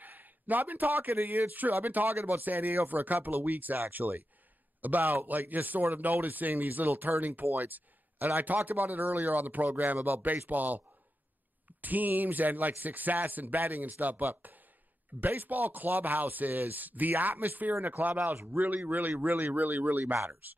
No, I've been talking to you. It's true. I've been talking about San Diego for a couple of weeks actually, about like just sort of noticing these little turning points. And I talked about it earlier on the program about baseball teams and like success and betting and stuff, but baseball clubhouses, the atmosphere in the clubhouse really, really, really, really, really matters.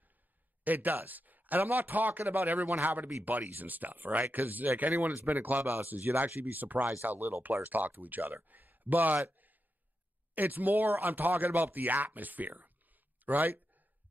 It does. And I'm not talking about everyone having to be buddies and stuff, right? Because like anyone that's been in clubhouses, you'd actually be surprised how little players talk to each other. But it's more, I'm talking about the atmosphere, right?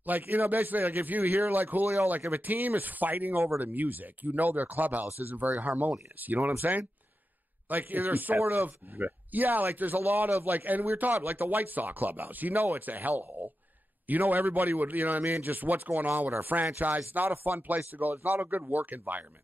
Like, you know, basically, like if you hear like Julio, like if a team is fighting over the music, you know their clubhouse isn't very harmonious. You know what I'm saying? Like there's sort of, yeah, like there's a lot of like, and we are talking like the White Sox clubhouse. You know, it's a hellhole. You know, everybody would, you know what I mean? Just what's going on with our franchise. It's not a fun place to go. It's not a good work environment.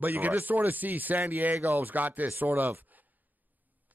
But you can just sort of see San Diego's got this sort of,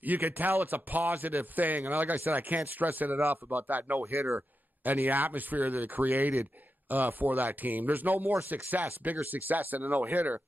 you can tell it's a positive thing. And like I said, I can't stress it enough about that no hitter and the atmosphere that it created uh, for that team. There's no more success, bigger success than a no hitter.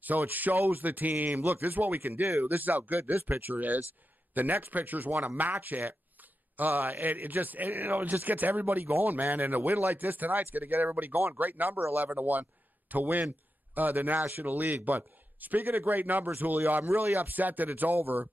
So it shows the team, look, this is what we can do. This is how good this pitcher is. The next pitchers want to match it. Uh, it, it just it, you know it just gets everybody going, man. And a win like this tonight's going to get everybody going. Great number, eleven to one, to win uh, the National League. But speaking of great numbers, Julio, I'm really upset that it's over.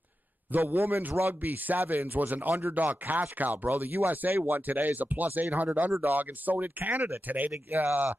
The women's rugby sevens was an underdog cash cow, bro. The USA won today as a plus 800 underdog, and so did Canada today. To, uh,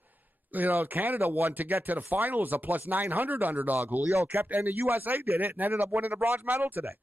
you know, Canada won to get to the final as a plus 900 underdog. Julio kept, and the USA did it and ended up winning the bronze medal today.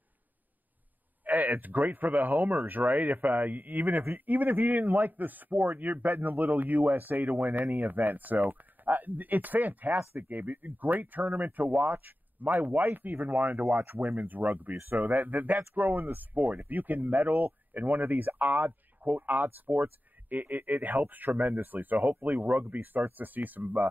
It's great for the homers, right? If uh, even if you, even if you didn't like the sport, you're betting a little USA to win any event. So uh, it's fantastic, Gabe. Great tournament to watch. My wife even wanted to watch women's rugby, so that, that that's growing the sport. If you can medal in one of these odd quote odd sports, it, it, helps tremendously. So hopefully, rugby starts to see some uh,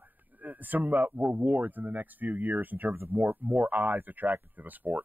some uh, rewards in the next few years in terms of more more eyes attracted to the sport.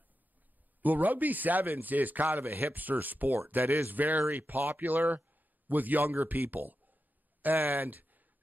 Well, rugby sevens is kind of a hipster sport that is very popular with younger people. And,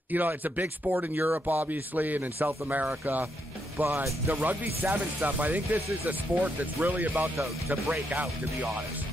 you know, it's a big sport in Europe, obviously, and in South America. But the rugby seven stuff, I think this is a sport that's really about to, to break out, to be honest.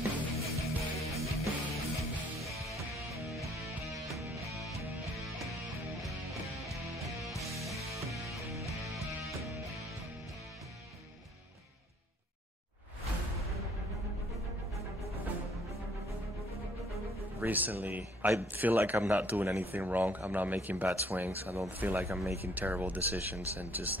Recently, I feel like I'm not doing anything wrong. I'm not making bad swings. I don't feel like I'm making terrible decisions and just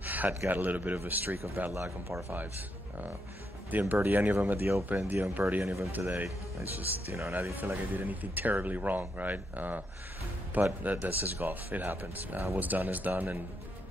had got a little bit of a streak of bad luck on par fives. Uh, didn't birdie any of them at the Open, didn't birdie any of them today. It's just, you know, and I didn't feel like I did anything terribly wrong, right? Uh, but that, that's just golf. It happens. Uh, what's done is done, and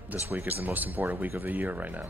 this week is the most important week of the year right now.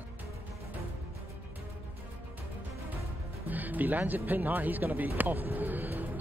If he lands it pin high, he's going to be off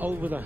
over the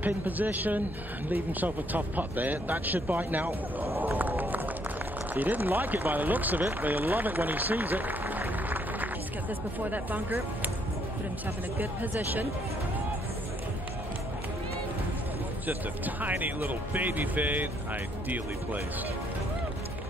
pin position and leave himself a tough putt there. That should bite now. He didn't like it by the looks of it, but he'll love it when he sees it. Just get this before that bunker. Put himself in a good position. Just a tiny little baby fade, ideally placed.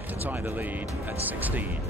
To tie the lead at 16.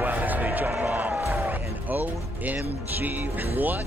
Well, isn't he, Jon Rahm? And OMG, what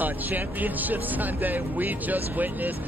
a championship Sunday we just witnessed.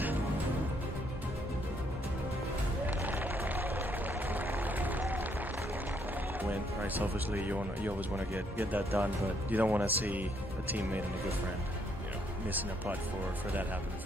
win, right? Selfishly, you want you always want to get get that done, but you don't want to see a teammate and a good friend, you know, missing a putt for for that happening for me.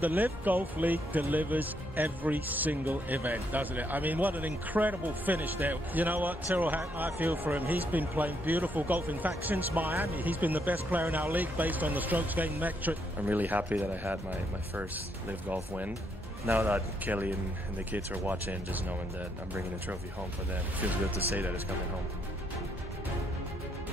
The Live Golf League delivers every single event, doesn't it? I mean, what an incredible finish there. You know what, Tyrrell Hatton, I feel for him. He's been playing beautiful golf. In fact, since Miami, he's been the best player in our league based on the strokes gained metric. I'm really happy that I had my, my first live golf win. Now that Kelly and, and the kids are watching, just knowing that I'm bringing the trophy home for them, it feels good to say that it's coming home.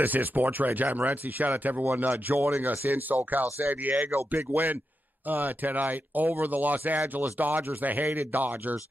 This is Sports Rage. I'm Renzi. Shout out to everyone uh, joining us in SoCal, San Diego. Big win uh, tonight over the Los Angeles Dodgers. The hated Dodgers.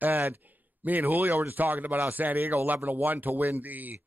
And me and Julio were just talking about how San Diego 11 to 1 to win the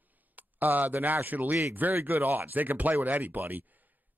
uh, the National League. Very good odds. They can play with anybody.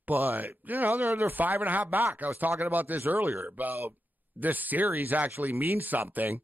But, you know, they're, they're five and a half back. I was talking about this earlier about this series actually means something.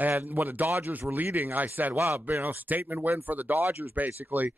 And when the Dodgers were leading, I said, wow, you know, statement win for the Dodgers, basically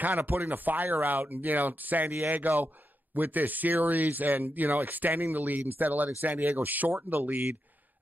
kind of putting the fire out, and you know, San Diego with this series, and you know, extending the lead instead of letting San Diego shorten the lead.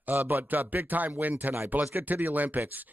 Uh, but uh, big time win tonight. But let's get to the Olympics.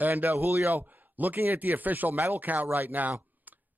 And uh, Julio, looking at the official medal count right now,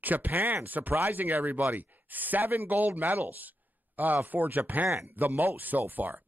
Japan surprising everybody, seven gold medals uh, for Japan, the most so far.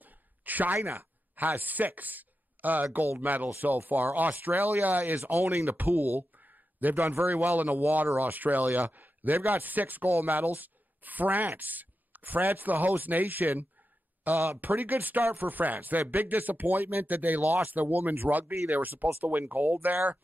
China has six uh, gold medals so far. Australia is owning the pool. They've done very well in the water, Australia. They've got six gold medals. France, France, the host nation, uh, pretty good start for France. The big disappointment that they lost the women's rugby. They were supposed to win gold there,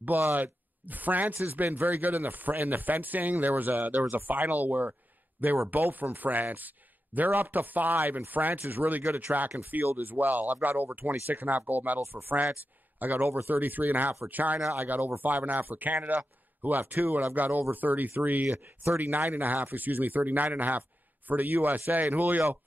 but France has been very good in the in the fencing. There was a there was a final where they were both from France. They're up to five, and France is really good at track and field as well. I've got over 26 and a half gold medals for France. I got over 33 and a half for China. I got over five and a half for Canada, who have two, and I've got over 33, 39 and a half, excuse me, 39 and a half for the USA. And Julio,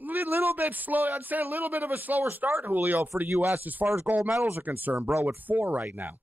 a little bit slow. I'd say a little bit of a slower start, Julio, for the U.S. as far as gold medals are concerned, bro, with four right now.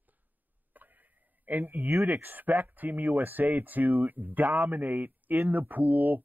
And you'd expect Team USA to dominate in the pool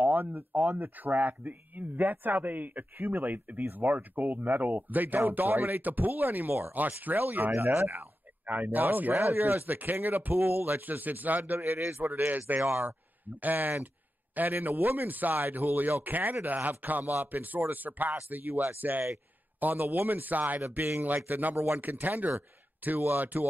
on the, on the track. That's how they accumulate these large gold medal. They don't counts, dominate right? the pool anymore. Australia I does know. now. I know. Australia yeah, is the king of the pool. That's just it's not. It is what it is. They are, and and in the women's side, Julio, Canada have come up and sort of surpassed the USA on the women's side of being like the number one contender to uh, to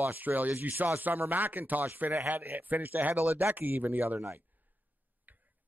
Australia. As you saw, Summer McIntosh fin- had, finished ahead of Ledecky even the other night.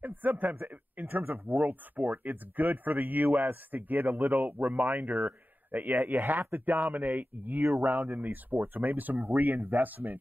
And sometimes, in terms of world sport, it's good for the U.S. to get a little reminder that you, you have to dominate year round in these sports. So maybe some reinvestment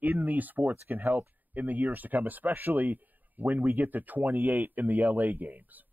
in these sports can help in the years to come, especially when we get to 28 in the LA games.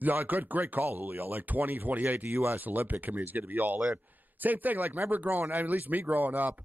No, good, great call, Julio. Like 2028, the U.S. Olympic Committee is going to be all in. Same thing. Like, remember growing, at least me growing up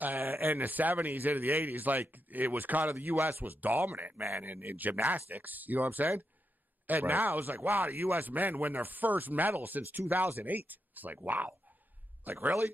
uh, in the 70s into the 80s, like it was kind of the U.S. was dominant, man, in, in gymnastics. You know what I'm saying? And Right. now it's like, wow, the U.S. men win their first medal since 2008. It's like, wow, like really,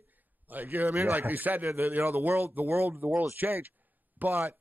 like you know what I mean? Yeah. Like you said, the, the- you know, the world, the world, the world has changed, but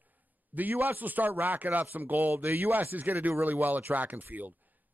the U.S. will start racking up some gold. The U.S. is going to do really well at track and field.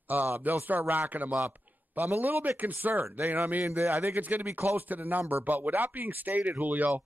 Uh, they'll start racking them up. But I'm a little bit concerned. You know what I mean? I think it's going to be close to the number. But without being stated, Julio,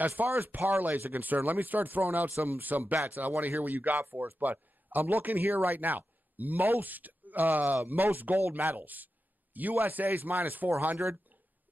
as far as parlays are concerned, let me start throwing out some some bets. I want to hear what you got for us. But I'm looking here right now. Most uh, most gold medals. USA's minus 400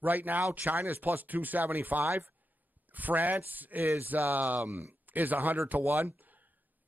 right now. China's plus 275. France is um, is 100 to one.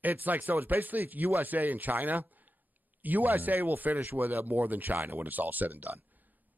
It's like so. It's basically USA and China. USA will finish with uh, more than China when it's all said and done.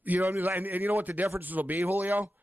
You know what I mean? And, and you know what the differences will be, Julio?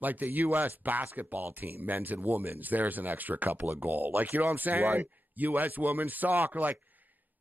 Like the U.S. basketball team, men's and women's, there's an extra couple of goal. Like, you know what I'm saying? Right. U.S. women's soccer, like,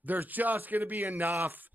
there's just going to be enough.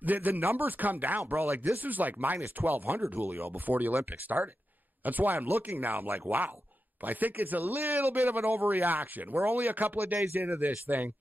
The, the numbers come down, bro. Like, this was like minus 1,200, Julio, before the Olympics started. That's why I'm looking now. I'm like, wow. But I think it's a little bit of an overreaction. We're only a couple of days into this thing.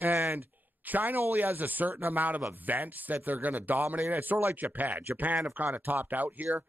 And China only has a certain amount of events that they're going to dominate. It's sort of like Japan. Japan have kind of topped out here.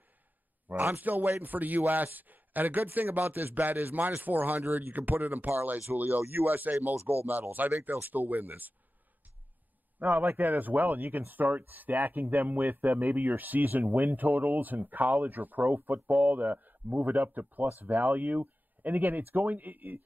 Right. I'm still waiting for the U.S. And a good thing about this bet is minus 400. You can put it in parlays, Julio. USA most gold medals. I think they'll still win this. No, I like that as well. And you can start stacking them with uh, maybe your season win totals in college or pro football to move it up to plus value. And again, it's going. i- i-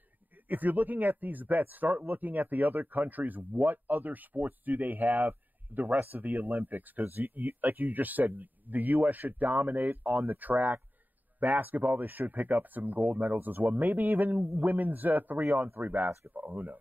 If you're looking at these bets, start looking at the other countries. What other sports do they have the rest of the Olympics? Because, you, you, like you just said, the U.S. should dominate on the track. Basketball, they should pick up some gold medals as well. Maybe even women's uh, three-on-three basketball. Who knows?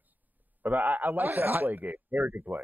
But I, I like I- that I- play game. Very good play.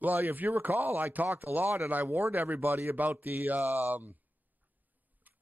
Well, if you recall, I talked a lot and I warned everybody about the um,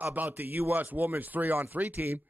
about the U.S. women's three on three team.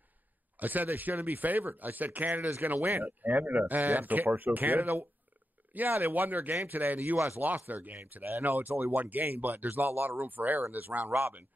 I said they shouldn't be favored. I said Canada's going to win. Canada. yeah, so far so good. Yeah, they won their game today, and the U.S. lost their game today. I know it's only one game, but there's not a lot of room for error in this round robin.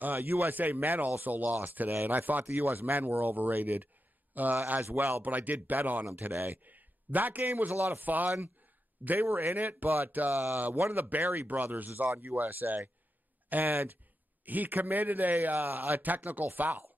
Uh, USA men also lost today, and I thought the U.S. men were overrated uh, as well, but I did bet on them today. That game was a lot of fun. They were in it, but uh, one of the Barry brothers is on USA, and he committed a uh, a technical foul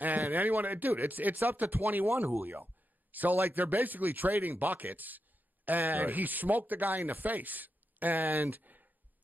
And anyone, dude, it's it's up to 21, Julio. So like they're basically trading buckets, and Right. he smoked the guy in the face, and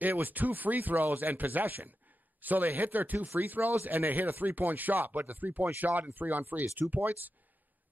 it was two free throws and possession. So they hit their two free throws and they hit a three point shot, but the three point shot and three on free is two points.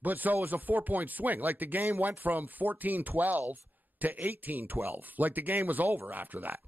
But so it was a four point swing. Like the game went from 14 12 to 18 12. Like the game was over after that.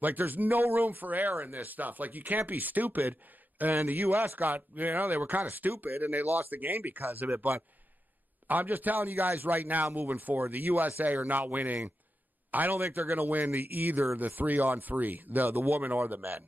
Like there's no room for error in this stuff. Like you can't be stupid. And the U.S. got, you know, they were kind of stupid and they lost the game because of it. But I'm just telling you guys right now, moving forward, the USA are not winning. I don't think they're going to win the either the three on three, the the woman or the men.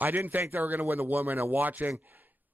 I didn't think they were going to win the women. And watching,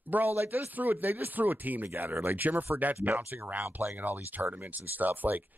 bro, like they just threw it. They just threw a team together. Like Jimmer Fredette's bouncing around, playing in all these tournaments and stuff. Like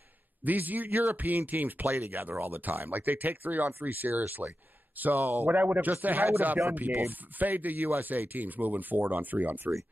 these Eu- European teams play together all the time. Like they take three on three seriously. So What I would have- just a heads up for people: Gabe- fade the USA teams moving forward on three on three.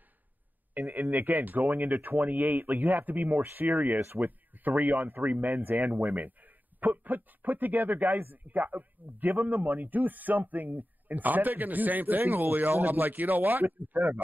And, and again, going into 28, like you have to be more serious with three on three men's and women. Put put put together, guys. Give them the money. Do something. I'm thinking the same thing, Julio. I'm like, you know what?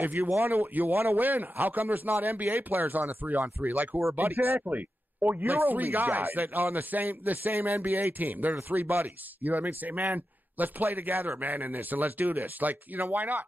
If you want to, you want to win. How come there's not NBA players on a three on three like who are buddies? exactly, or like Euro three League guys, that on the same the same NBA team. They're the three buddies. You know what I mean? Say, man, let's play together, man, in this, and let's do this. Like, you know, why not?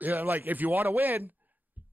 You know, like if you want to win,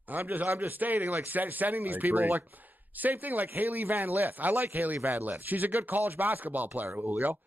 I'm just I'm just stating, like se- sending these I people agree. like same thing like Hailey Van Lith. I like Hailey Van Lith. She's a good college basketball player, Julio.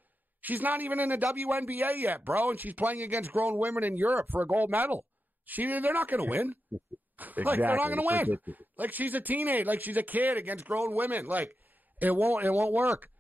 She's not even in the WNBA yet, bro, and she's playing against grown women in Europe for a gold medal. She they're not going to win. Like they're not going to win. Like she's a teenage, like she's a kid against grown women. Like it won't, it won't work.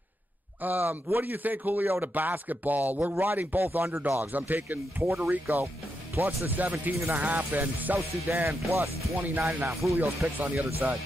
Um, what do you think, Julio, to basketball? We're riding both underdogs. I'm taking Puerto Rico plus the 17 and a half and South Sudan plus 29 and a half. Julio's picks on the other side.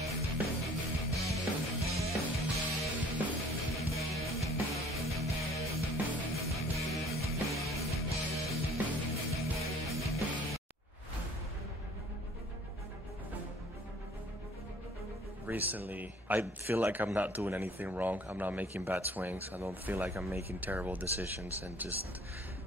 recently i feel like i'm not doing anything wrong i'm not making bad swings i don't feel like i'm making terrible decisions and just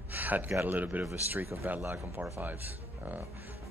had got a little bit of a streak of bad luck on par fives. Uh,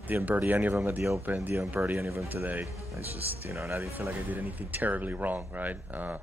didn't birdie any of them at the open didn't birdie any of them today. It's just you know and i didn't feel like i did anything terribly wrong right? Uh,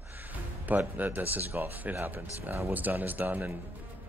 but that, that's just golf. It happens. Uh, what's done is done and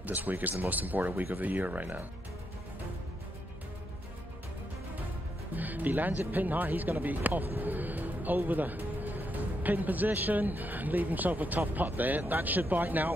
this week is the most important week of the year right now. He lands it pin high, he's going to be off over the pin position and leave himself a tough putt there. That should bite now.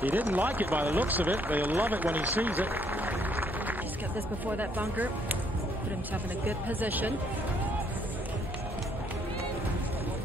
He didn't like it by the looks of it, but he'll love it when he sees it. Just got this before that bunker. Put himself in a good position.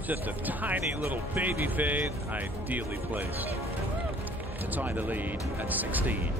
Just a tiny little baby fade, ideally placed. to tie the lead at 16.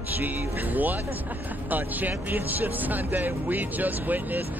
OMG, what a championship Sunday we just witnessed.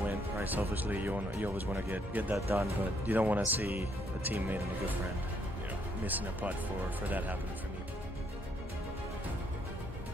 win, right? Selfishly, you want you always want to get get that done, but you don't want to see a teammate and a good friend, missing a putt for for that happening.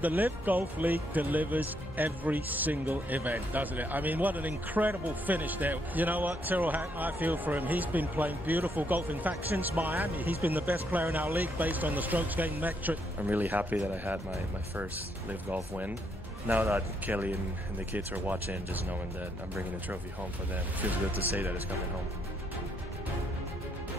The Live Golf League delivers every single event, doesn't it? I mean, what an incredible finish there. You know what, Tyrrell Hatton, I feel for him. He's been playing beautiful golf. In fact, since Miami, he's been the best player in our league based on the strokes gained metric. I'm really happy that I had my, my first live golf win. Now that Kelly and, and the kids are watching, just knowing that I'm bringing the trophy home for them, it feels good to say that it's coming home.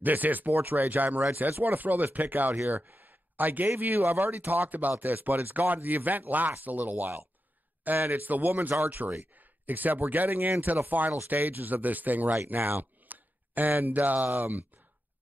This is Sports Rage. I'm Red. I just want to throw this pick out here. I gave you, I've already talked about this, but it's gone. The event lasts a little while, and it's the women's archery, except we're getting into the final stages of this thing right now. And um,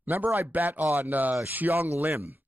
remember, I bet on uh, Xiong Lim,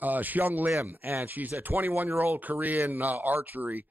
uh, Xiong Lim, and she's a 21 year old Korean uh, archery.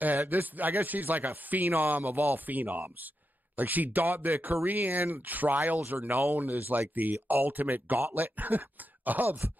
Uh, this, I guess she's like a phenom of all phenoms. Like she thought the Korean trials are known as like the ultimate gauntlet of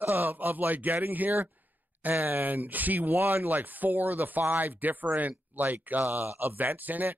of of like getting here. And she won like four of the five different like uh events in it,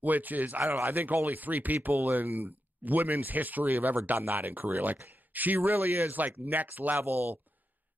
which is I don't know, I think only three people in women's history have ever done that in Korea. Like she really is like next level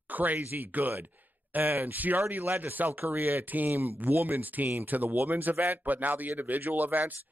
crazy good. And she already led the South Korea team, women's team, to the women's event, but now the individual events.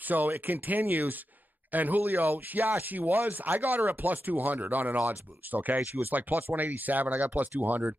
So it continues. And Julio, yeah, she was. I got her at plus 200 on an odds boost. Okay. She was like plus 187. I got plus 200.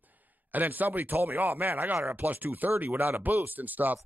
And then somebody told me, oh, man, I got her at plus 230 without a boost and stuff.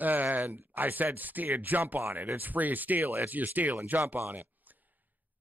And I said, jump on it. It's free. Steal it. It's your steal and jump on it.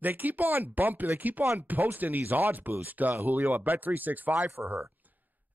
They keep on bumping. They keep on posting these odds boost, uh, Julio, at Bet 365 for her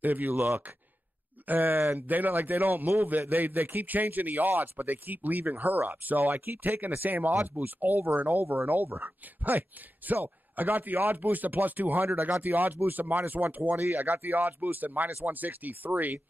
if you look. And they don't like they don't move it. They they keep changing the odds, but they keep leaving her up. So I keep taking the same odds boost over and over and over. Like so I got the odds boost at plus 200. I got the odds boost at minus 120. I got the odds boost at minus 163.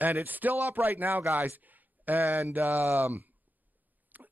And it's still up right now, guys. And um,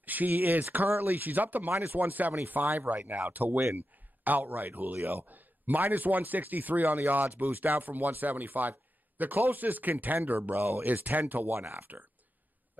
she is currently, she's up to minus 175 right now to win outright, Julio. Minus 163 on the odds boost, down from 175. The closest contender, bro, is 10 to 1 after.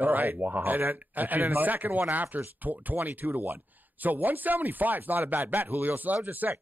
All Oh, right. wow. And then, And and then the second one after is tw- 22 to 1. So 175 is not a bad bet, Julio. So I was just saying,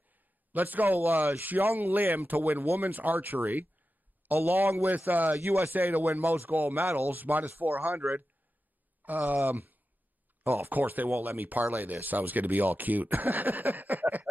let's go uh, Xiong Lim to win women's archery, along with uh, USA to win most gold medals, minus 400. Um, oh, of course, they won't let me parlay this. I was going to be all cute.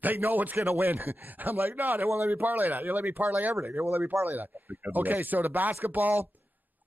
they know it's going to win. I'm like, no, they won't let me parlay that. They let me parlay everything. They won't let me parlay that. Okay, so the basketball.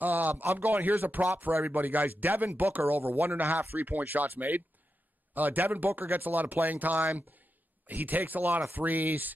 Um, I'm going. Here's a prop for everybody, guys. Devin Booker over one and a half three point shots made. Uh, Devin Booker gets a lot of playing time. He takes a lot of threes,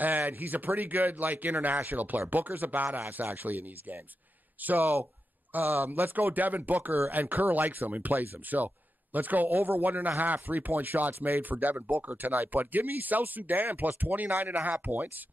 and he's a pretty good like international player. Booker's a badass actually in these games. So um, let's go Devin Booker, and Kerr likes him and plays him. So let's go over one and a half three point shots made for Devin Booker tonight. But give me South Sudan plus 29 and a half points.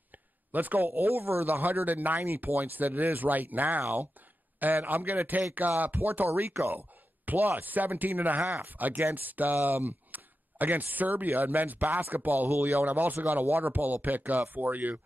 Let's go over the 190 points that it is right now. And I'm going to take uh, Puerto Rico plus 17 and a half against um, against Serbia in men's basketball, Julio. And I've also got a water polo pick uh, for you.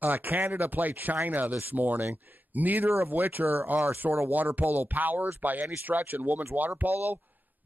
Uh, Canada play China this morning, neither of which are, are sort of water polo powers by any stretch in women's water polo,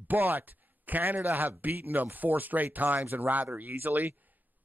but Canada have beaten them four straight times and rather easily.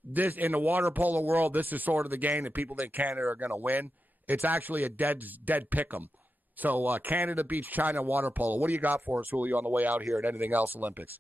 This in the water polo world, this is sort of the game that people think Canada are going to win. It's actually a dead dead pick 'em. So uh, Canada beats China water polo. What do you got for us, Julio, on the way out here and anything else Olympics?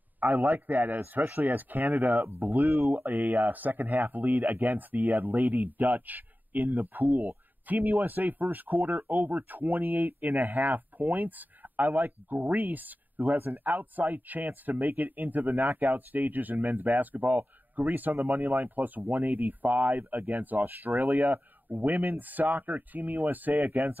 I like that, especially as Canada blew a uh, second half lead against the uh, Lady Dutch in the pool. Team USA first quarter over 28 and a half points. I like Greece, who has an outside chance to make it into the knockout stages in men's basketball. Greece on the money line plus 185 against Australia. Women's soccer, Team USA against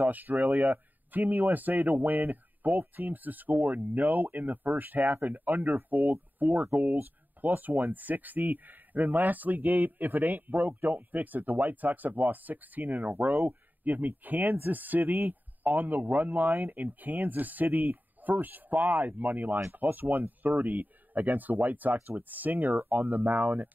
Australia. Team USA to win. Both teams to score no in the first half and under four, four goals plus 160. And then lastly, Gabe, if it ain't broke, don't fix it. The White Sox have lost 16 in a row. Give me Kansas City on the run line and Kansas City first five money line plus 130 against the White Sox with Singer on the mound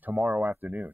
tomorrow afternoon.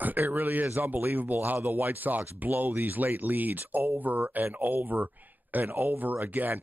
It really is unbelievable how the White Sox blow these late leads over and over and over again.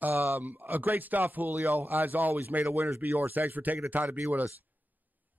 Um, uh, great stuff, Julio. As always, may the winners be yours. Thanks for taking the time to be with us.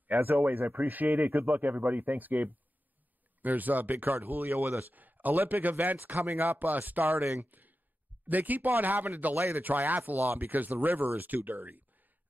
As always, I appreciate it. Good luck, everybody. Thanks, Gabe. There's uh, big card Julio with us. Olympic events coming up, uh, starting. They keep on having to delay the triathlon because the river is too dirty.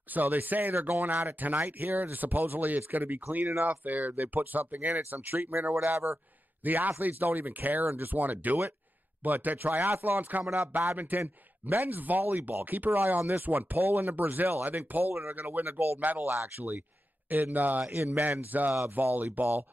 So they say they're going at it tonight here. Supposedly it's going to be clean enough. They they put something in it, some treatment or whatever. The athletes don't even care and just want to do it. But the triathlon's coming up, badminton, men's volleyball. Keep your eye on this one. Poland and Brazil. I think Poland are going to win a gold medal actually in uh, in men's uh, volleyball.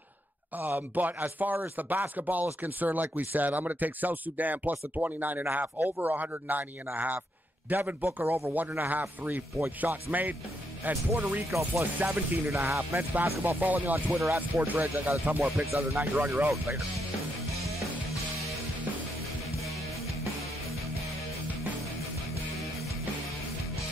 Um, but as far as the basketball is concerned, like we said, I'm going to take South Sudan plus the 29 and a half over 190 and a half. Devin Booker over one and a half three point shots made. And Puerto Rico plus 17 and a half. Men's basketball. Follow me on Twitter at Sports Reds. I got a ton more picks other than that. You're on your own. Later.